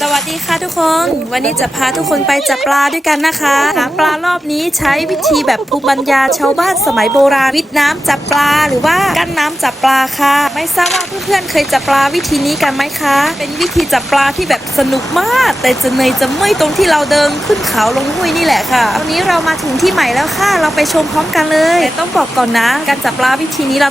สวัสดีค่ะทุกคน วันนี้จะพาทุกคนไปจับปลาด้วยกันนะคะหาปลารอบนี้ใช้วิธีแบบภูมิปัญญาชาวบ้านสมัยโบราณวิทน้ำจับปลาหรือว่ากั้นน้ำจับปลาค่ะ ไม่ทราบว่าเพื่อนๆเคยจับปลาวิธีนี้กันไหมคะ เป็นวิธีจับปลาที่แบบสนุกมาก แต่จะเหนื่อยจะเมื่อยตรงที่เราเดินขึ้นเขาลงห้วยนี่แหละค่ะวันนี้เรามาถึงที่ใหม่แล้วค่ะ เราไปชมพร้อมกันเลยแต่ต้องบอกก่อนนะ การจับปลาวิธีนี้เรา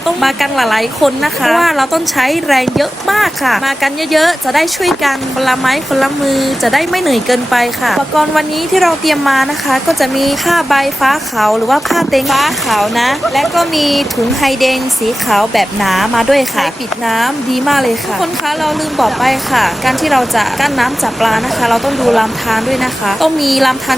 ต้องมากันหลายๆคนนะคะเพราะว่าเราต้องใช้แรงเยอะมากค่ะ มากันเยอะๆ จะได้ช่วยกันคนละไม้คนละมือจะได้ไม่เหนื่อยเกินไปค่ะอุปกรณ์วันนี้ที่เราเตรียมมานะคะ ก็จะมีผ้าใบฟ้าขาวหรือว่าผ้าเต็งฟ้าขาวนะ และก็มีถุงไฮเดงสีขาวแบบหนามาด้วยค่ะใช้ปิดน้ำดีมากเลยค่ะทุกคนคะเราลืมบอกไปค่ะ การที่เราจะกั้นน้ำจับปลานะคะ เราต้องดูลำธารด้วยนะคะ ต้องมีลำธาร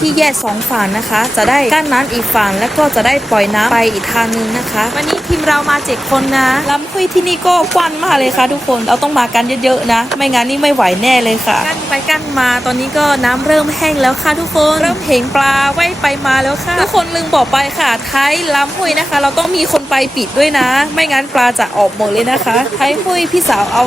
ที่แยกสองฝั่งนะคะ จะได้กั้นน้ำอีกฝั่งแล้วก็จะได้ปล่อยน้ำไปอีกทางนึงนะคะ วันนี้ทีมเรามาเจ็ดคนนะลำห้วยที่นี่ก็กว้างมากเลยค่ะ ทุกคนเราต้องมากันเยอะๆนะ ไม่งั้นนี่ไม่ไหวแน่เลยค่ะกั้นไปกั้นมาตอนนี้ก็น้ำเริ่มแห้งแล้วค่ะทุกคนเริ่มเห็นปลาว่ายไปมาแล้วค่ะ ทุกคนลืมบอกไปค่ะท้ายลำห้วยนะคะ เราต้องมีคนไปปิดด้วยนะ ไม่งั้นปลาจะออกหมดเลยนะคะท้ายห้วยพี่สาวเอา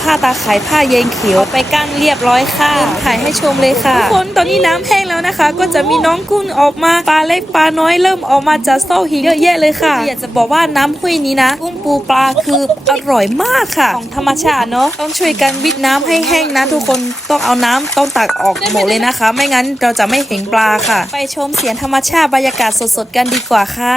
ผ้าตาข่ายผ้าเยงเขียวไปกั้นเรียบร้อยค่ะถ่ายให้ชมเลยค่ะทุกคนตอนนี้น้ำแห้งแล้วนะคะ ก็จะมีน้องกุ้งออกมาปลาเล็กปลาน้อยเริ่มออกมาจากโซ่หินเยอะแยะเลยค่ะอยากจะบอกว่าน้ำห้วยนี้นะกุ้งปูปลาคืออร่อยมากค่ะของธรรมชาติเนาะต้องช่วยกันวิทน้ำให้แห้งนะทุกคนต้องเอาน้ำต้องตักออกหมดเลยนะคะ ไม่งั้นเราจะไม่เห็นปลาค่ะ ไปชมเสียงธรรมชาติบรรยากาศสดๆกันดีกว่าค่ะ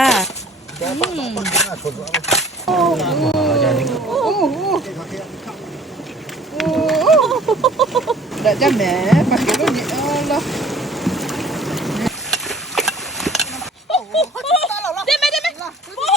Đã cha mẹ mà cái đó nhẹ lo ได้ไหมได้ไหมโอ้โห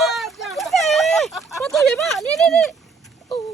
ปลาตัวใหญ่มากนี่นี่นี่โอ้โห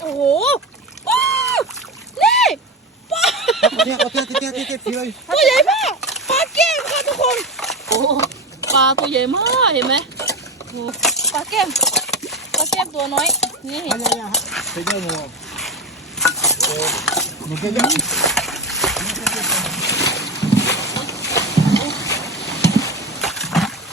โอ้โหว้าวนี่ปลา Tiens, tiens, tiens, tiens, tiens, tiens, ตัวใหญ่มากปลาแก้มค่ะทุกคนโอ้ปลาตัวใหญ่มากเห็นไหมโอ้ปลาแก้มปลาแก้มตัวน้อย นี่ C'est bien, mon. Mais c'est bien.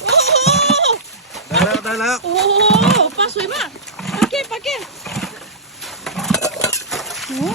โอ้โห Đây là, đây là. โอ้โหปลาสวยมากปลาแก้มปลาแก้มโอ้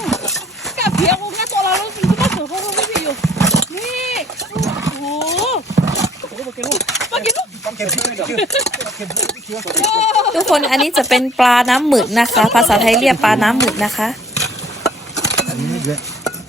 กาเพียงงงั้นตัวเราเราจริงๆปลาสวยเพราะว่าไม่มีอยู่นี่โอ้โหปลาเก็บลูก ทุกคนอันนี้จะเป็นปลาน้ำหมึกนะคะ ภาษาไทยเรียกปลาน้ำหมึกนะคะ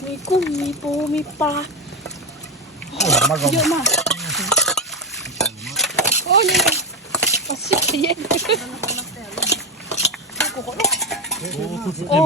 มีกุ้งมีปูมีปลาเยอะมากโอ้ยโอ้ชิบเย็น โอ้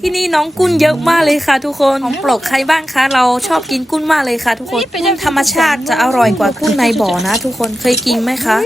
ที่นี่น้องกุ้งเยอะมากเลยค่ะทุกคนของโปรดใครบ้างคะ เราชอบกินกุ้งมากเลยค่ะ ทุกคนกุ้งธรรมชาติจะอร่อยกว่ากุ้งในบ่อนะ ทุกคนเคยกินไหมคะ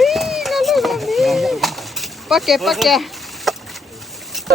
Pas kè pas kè ตั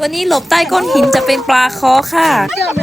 วันนี้หลบใต้ก้อนหินจะเป็นปลาคอค่ะ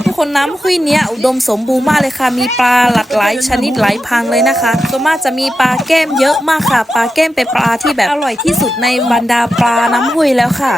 ทุกคนน้ำห้ยเนี้ยอุดมสมบูรณ์มากเลยค่ะ มีปลาหลากหลายชนิดหลายพันเลยนะคะส่วนมากจะมีปลาแก้มเยอะมากค่ะ ปลาแก้มเป็นปลาที่แบบอร่อยที่สุดในบรรดาปลาน้ำห้ยแล้วค่ะ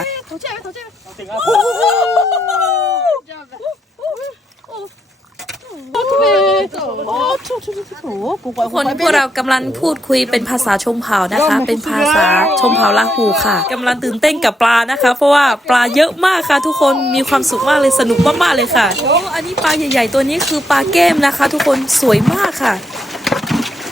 ทุกคนพวกเรากำลังพูดคุยเป็นภาษาชมเผ่านะคะ เป็นภาษาชมเผ่าลาหูค่ะกำลังตื่นเต้นกับปลานะคะ เพราะว่าปลาเยอะมากค่ะ ทุกคนมีความสุขมากเลยสนุกมากๆเลยค่ะโอ้อันนี้ปลาใหญ่ ๆ ตัวนี้คือปลาแก้มนะคะ ทุกคนสวยมากค่ะ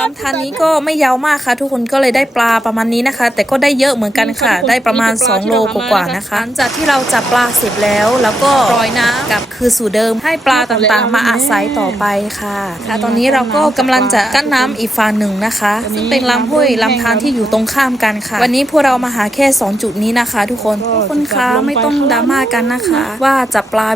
ลำธารนี้ก็ไม่ยาวมากค่ะ ทุกคนก็เลยได้ปลาประมาณนี้นะคะ แต่ก็ได้เยอะเหมือนกันค่ะ ได้ประมาณ 2 โลกว่าๆนะคะหลังจากที่เราจับปลาเสร็จแล้ว แล้วก็ปล่อยน้ำกลับคืนสู่เดิมให้ปลาต่างๆ มาอาศัยต่อไปค่ะค่ะ ตอนนี้เราก็กำลังจะกั้นน้ำอีกฝั่งหนึ่งนะคะ ซึ่งเป็นลำห้วยลำธารที่อยู่ตรงข้ามกันค่ะ วันนี้พวกเรามาหาแค่ 2 จุดนี้นะคะ ทุกคนทุกคนคะไม่ต้องดราม่ากันนะคะ ว่าจับปลา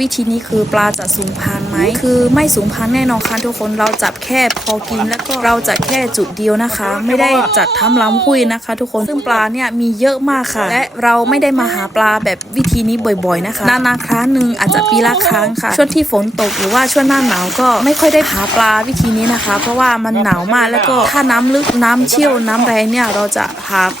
วิธีนี้คือปลาจะสูญพันธุ์ไหมคือไม่สูญพันธุ์แน่นอนค่ะทุกคนเราจับแค่พอกินแล้วก็เราจะแค่จุดเดียวนะคะ ไม่ได้จัดทำลำห้วยนะคะ ทุกคนซึ่งปลาเนี่ยมีเยอะมากค่ะ และเราไม่ได้มาหาปลาแบบวิธีนี้บ่อยๆนะคะนานๆครั้งหนึ่งอาจจะปีละครั้งค่ะ ช่วงที่ฝนตกหรือว่าช่วงหน้าหนาวก็ไม่ค่อยได้หาปลาวิธีนี้นะคะ เพราะว่ามันหนาวมากแล้วก็ถ้าน้ำลึกน้ำเชี่ยวน้ำแรงเนี่ยเราจะหาป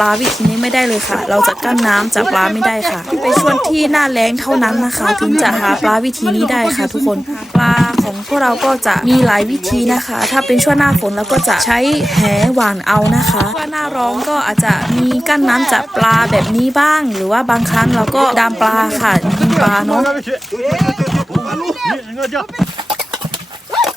ลาวิธีนี้ไม่ได้เลยค่ะ เราจะกั้นน้ำจับปลาไม่ได้ค่ะเป็นช่วงที่หน้าแล้งเท่านั้นนะคะ ถึงจะหาปลาวิธีนี้ได้ค่ะ ทุกคนปลาของพวกเราก็จะมีหลายวิธีนะคะ ถ้าเป็นช่วงหน้าฝนเราก็จะใช้ใช้แหหวานเอานะคะว่าหน้าร้องก็อาจจะมีกั้นน้ำจับปลาแบบนี้บ้าง หรือว่าบางครั้งเราก็ดามปลาค่ะยิงปลาเนาะ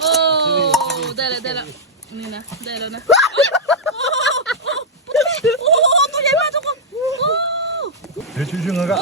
โอ้ได้แล้วได้แล้วนี่นะได้แล้วนะโอ้ตัวใหญ่มากทุกคน 别去去看看，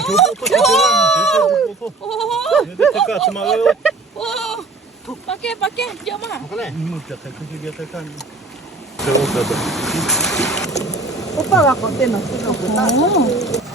我爸爸好点了，哦，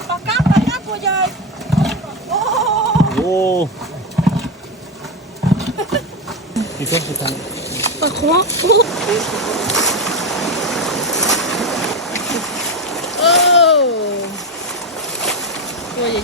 八嘎八嘎过家。哦。哦。你开始看。把红。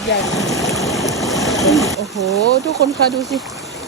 ใหญ่ๆ โอ้โห ทุกคนคะดูสิ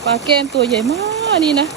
ปลาแก้มตัวใหญ่มากนี่นะ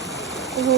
โอ้โห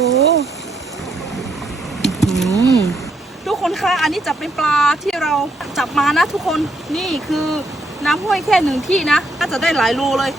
ทุกคนคะอันนี้จะเป็นปลาที่เราจับมานะทุกคน นี่คือน้ำห้วยแค่หนึ่งที่นะก็จะได้หลายโลเลย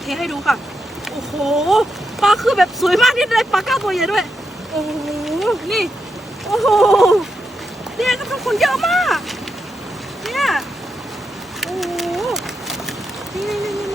เทให้ดูค่ะ โอ้โห ปลาคือแบบสวยมากนี่ได้ปลาก้าตัวใหญ่ด้วย โอ้โห นี่ โอ้โห เนี่ยก็ทุกคนเยอะมาก เนี่ย โอ้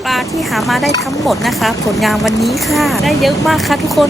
ปลาที่หามาได้ทั้งหมดนะคะ ผลงานวันนี้ค่ะ ได้เยอะมากค่ะทุกคน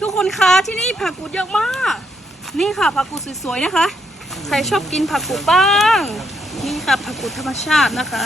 ทุกคนคะที่นี่ผักกูดเยอะมาก นี่ค่ะผักกูดสวยๆนะคะ ใครชอบกินผักกูดบ้าง นี่ค่ะผักกูดธรรมชาตินะคะ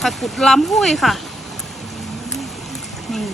ผักกูดลำห้วยค่ะนี่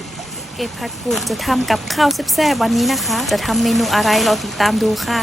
เก็บผัดกูดจะทำกับข้าวแซ่บๆวันนี้นะคะ จะทำเมนูอะไรเราติดตามดูค่ะ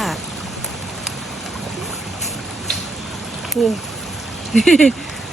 โอ้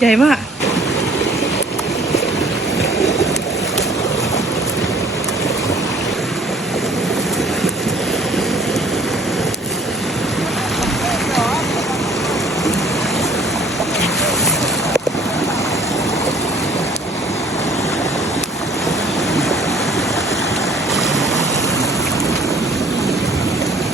ใหญ่มาก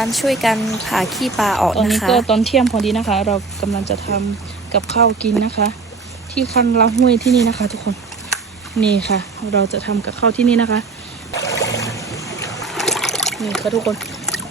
ก็กำลังช่วยกันผ่าขี้ปลาออกตอนนะนี้คะ ก็ตอนเที่ยงพอดีนะคะ เรากำลังจะทำกับข้าวกินนะคะ ที่คันละห้วยที่นี่นะคะ ทุกคนนี่ค่ะ เราจะทำกับข้าวที่นี่นะคะนี่ค่ะทุกคน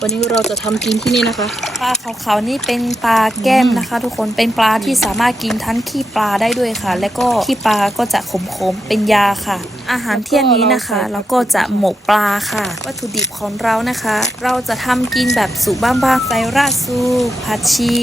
วันนี้เราจะทำกินที่นี่นะคะ ปลาขาวๆนี่เป็นปลาแก้มนะคะ ทุกคนเป็นปลาที่สามารถกินทั้งขี้ปลาได้ด้วยค่ะ และก็ขี้ปลาก็จะขมๆเป็นยาค่ะ อาหารเที่ยงนี้นะคะเราก็จะหมกปลาค่ะ วัตถุดิบของเรานะคะ เราจะทำกินแบบสุกบ้างๆใส่ราดซูผัดชี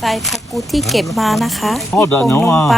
ใส่ผักกูดที่เก็บมานะคะโอ้เดี๋ยวลงเนาะลงไป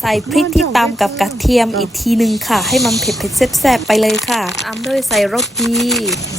ใส่พริกที่ตำกับกระเทียมอีกทีหนึ่งค่ะ ให้มันเผ็ดๆแซ่บๆไปเลยค่ะตามด้วยใส่รสดี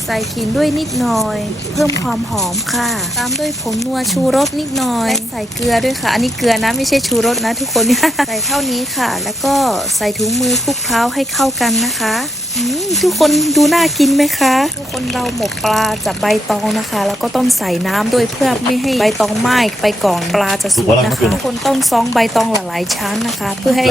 ใส่ขิงด้วยนิดหน่อย เพิ่มความหอมค่ะ ตามด้วยผงนัวชูรสนิดหน่อยและใส่เกลือด้วยค่ะ อันนี้เกลือนะไม่ใช่ชูรสนะทุกคนใส่เท่านี้ค่ะ แล้วก็ใส่ถุงมือคลุกเคล้าให้เข้ากันนะคะอืมทุกคนดูน่ากินไหมคะ ทุกคนเราหมกปลาจากใบตองนะคะ แล้วก็ต้องใส่น้ำด้วยเพื่อไม่ให้ใบตองไหม้ไปก่อนปลาจะสุกนะคะทุกคนต้องซองใบตองหลายๆชั้นนะคะ เพื่อให้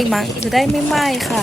มันจะได้ไม่ไหม้ค่ะ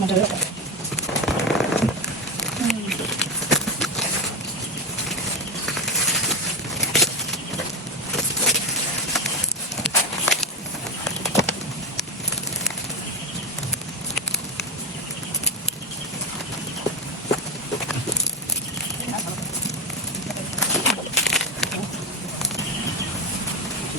น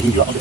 挺老的。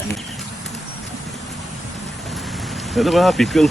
有的把它比更。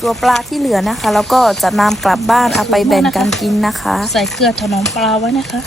ส่วนปลาที่เหลือนะคะ แล้วก็จะนำกลับบ้านเอาไปแบ่งกันกินนะคะ ใส่เกลือถนอมปลาไว้นะคะ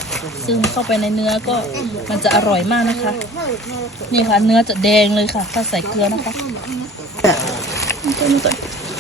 ซึ่งเข้าไปในเนื้อก็มันจะอร่อยมากนะคะ นี่ค่ะ เนื้อจะแดงเลยค่ะ ถ้าใส่เกลือนะคะนี่ตัวนี้ตัวอืม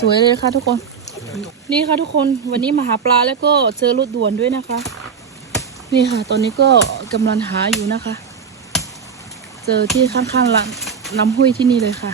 สวยๆเลยค่ะทุกคน นี่ค่ะทุกคนวันนี้มาหาปลาแล้วก็เจอรถด่วนด้วยนะคะ นี่ค่ะ ตอนนี้ก็กำลังหาอยู่นะคะ เจอที่ข้างๆร้านน้ำห้วยที่นี่เลยค่ะ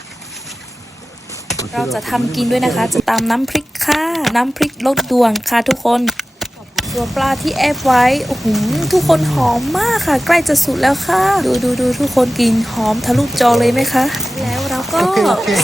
เราจะทำกินด้วยนะคะ จะตามน้ำพริก ค่ะ น้ำพริกรสด่วนค่ะทุกคนส่วนปลาที่แอบไว้ โอ้โห ทุกคนหอมมากค่ะ ใกล้จะสุดแล้วค่ะ ดูดูดูทุกคนกินหอมทะลุจอเลยไหมคะ แล้วเราก็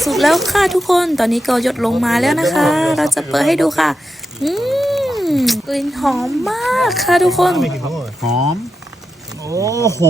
สุดแล้วค่ะทุกคน ตอนนี้ก็หยดลงมาแล้วนะคะ เราจะเปิดให้ดูค่ะ อืมกลิ่นหอมมากค่ะทุกคน หอม โอ้โห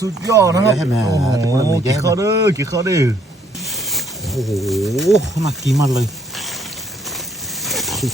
สุดยอดนะครับเยอะแม่โอ้โหทุกคนมันเยกี่อะข้าวเด้อกี่ข้าวเด้อโอ้โห น่ากินมากเลย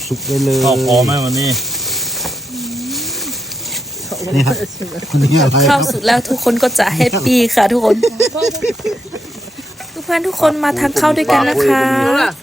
สุกๆเลยเลย ข้าวพอไหมวันนี้ นี่ครับนี่อะไรค เข้า รับ สุดแล้วทุกคนก็จะแฮปปี้ค่ะทุกคน ทุกเพื่อนทุกคนมาทานข้าวด้วยกันนะคะ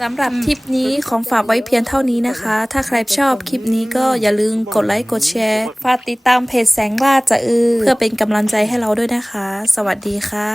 สำหรับคลิปนี้ของฝากไว้เพียงเท่านี้นะคะ ถ้าใครชอบคลิปนี้ก็อย่าลืมกดไลค์กดแชร์ ฝากติดตามเพจแสงล่าจะอือเพื่อเป็นกำลังใจให้เราด้วยนะคะ สวัสดีค่ะ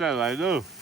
再来的。